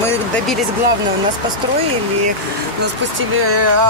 Мы добились главного, нас построили, нас пустили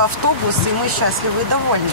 автобус, и мы счастливы и довольны.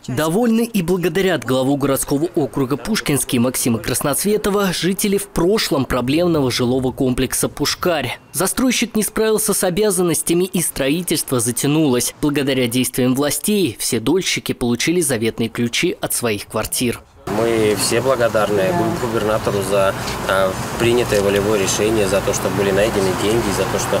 Довольны и благодарят главу городского округа Пушкинский Максима Красноцветова жители в прошлом проблемного жилого комплекса «Пушкарь». Застройщик не справился с обязанностями и строительство затянулось. Благодаря действиям властей все дольщики получили заветные ключи от своих квартир. Мы все благодарны губернатору за а, принятое волевое решение, за то, что были найдены деньги, за то, что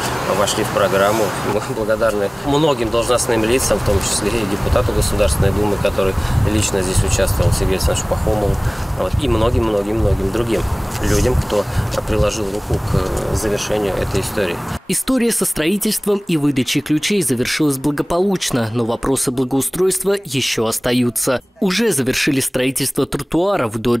вошли в программу. Мы благодарны многим должностным лицам, в том числе и депутату Государственной Думы, который лично здесь участвовал, Сергей Александрович Пахомов, вот, и многим-многим-многим другим людям, кто приложил руку к завершению этой истории. История со строительством и выдачей ключей завершилась благополучно, но вопросы благоустройства еще остаются. Уже завершили строительство тротуара вдоль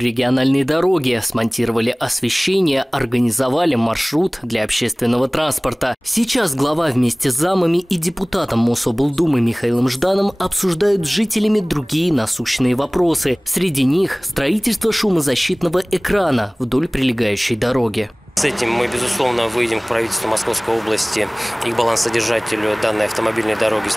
региональной дороги, смонтировали освещение, организовали маршрут для общественного транспорта. Сейчас глава вместе с замами и депутатом Мособлдумы Михаилом Жданом обсуждают с жителями другие насущные вопросы. Среди них строительство шумозащитного экрана вдоль прилегающей дороги. С этим мы, безусловно, выйдем к правительству Московской области и к балансодержателю данной автомобильной дороги с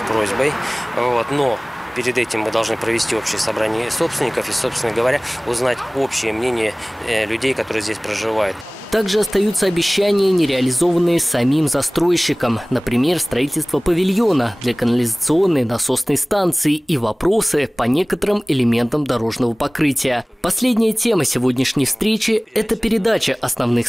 просьбой. Вот. Но перед этим мы должны провести общее собрание собственников и, собственно говоря, узнать общее мнение э, людей, которые здесь проживают. Также остаются обещания, нереализованные самим застройщиком. Например, строительство павильона для канализационной насосной станции и вопросы по некоторым элементам дорожного покрытия. Последняя тема сегодняшней встречи – это передача основных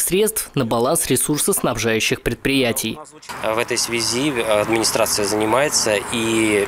средств на баланс ресурсоснабжающих предприятий. В этой связи администрация занимается и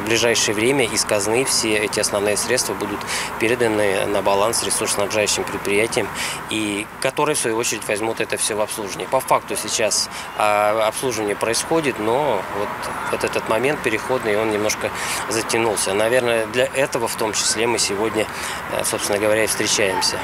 в ближайшее время из казны все эти основные средства будут переданы на баланс ресурсоснабжающим предприятиям, и которые, в свою очередь, возьмут это все в обслуживание. По факту сейчас а, обслуживание происходит, но вот, этот момент переходный, он немножко затянулся. Наверное, для этого в том числе мы сегодня, э, собственно говоря, и встречаемся.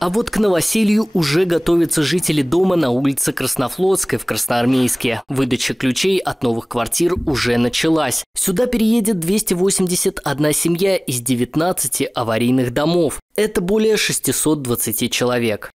А вот к новоселью уже готовятся жители дома на улице Краснофлотской в Красноармейске. Выдача ключей от новых квартир уже началась. Сюда переедет 281 семья из 19 аварийных домов. Это более 620 человек.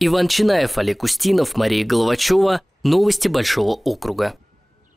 Иван Чинаев, Олег Устинов, Мария Головачева. Новости Большого округа.